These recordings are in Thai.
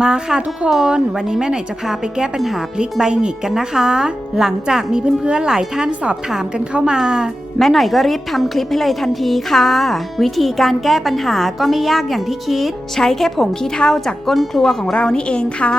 มาค่ะทุกคนวันนี้แม่ไหนจะพาไปแก้ปัญหาพลิกใบหงิกกันนะคะ หลังจากมีเพื่อนๆหลายท่านสอบถามกันเข้ามา แม่หน่อยก็รีบทำคลิปให้เลยทันทีค่ะ วิธีการแก้ปัญหาก็ไม่ยากอย่างที่คิด ใช้แค่ผงขี้เถ้าจากก้นครัวของเรานี่เองค่ะ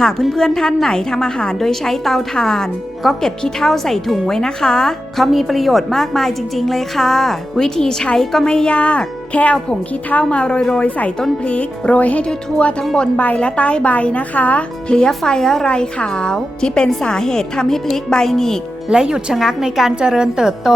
หากเพื่อนๆท่านไหนทำอาหารโดยใช้เตาถ่าน ก็เก็บขี้เถ้าใส่ถุงไว้นะคะเขามีประโยชน์มากมายจริง ๆ เลยค่ะ วิธีใช้ก็ไม่ยากแค่เอาผงขี้เถ้ามาโรยๆ ใส่ต้นพริก โรยให้ทั่วๆ ทั้งบนใบและใต้ใบนะคะ เพลี้ยไฟอะไรขาว ที่เป็นสาเหตุทำให้พลิกใบหงิก และหยุดชะงักในการเจริญเติบโต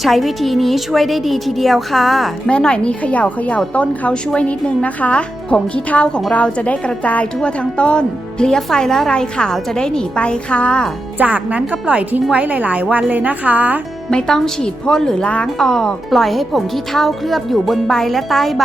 ใช้วิธีนี้ช่วยได้ดีทีเดียวค่ะ แม่หน่อยมีเขย่าเขย่าต้นเขาช่วยนิดนึงนะคะผงขี้เถ้าของเราจะได้กระจายทั่วทั้งต้น เพลี้ยไฟและไรขาวจะได้หนีไปค่ะ จากนั้นก็ปล่อยทิ้งไว้หลาย ๆ วันเลยนะคะไม่ต้องฉีดพ่นหรือล้างออก ปล่อยให้ผงขี้เถ้าเคลือบอยู่บนใบและใต้ใบ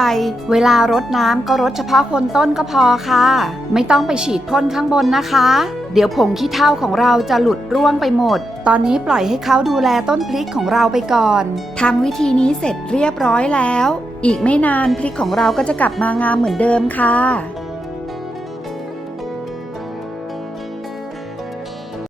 เวลารดน้ำก็รดเฉพาะคนต้นก็พอค่ะ ไม่ต้องไปฉีดพ่นข้างบนนะคะ เดี๋ยวผงขี้เถ้าของเราจะหลุดร่วงไปหมด ตอนนี้ปล่อยให้เขาดูแลต้นพริกของเราไปก่อนทำวิธีนี้เสร็จเรียบร้อยแล้ว อีกไม่นานพริกของเราก็จะกลับมางามเหมือนเดิมค่ะ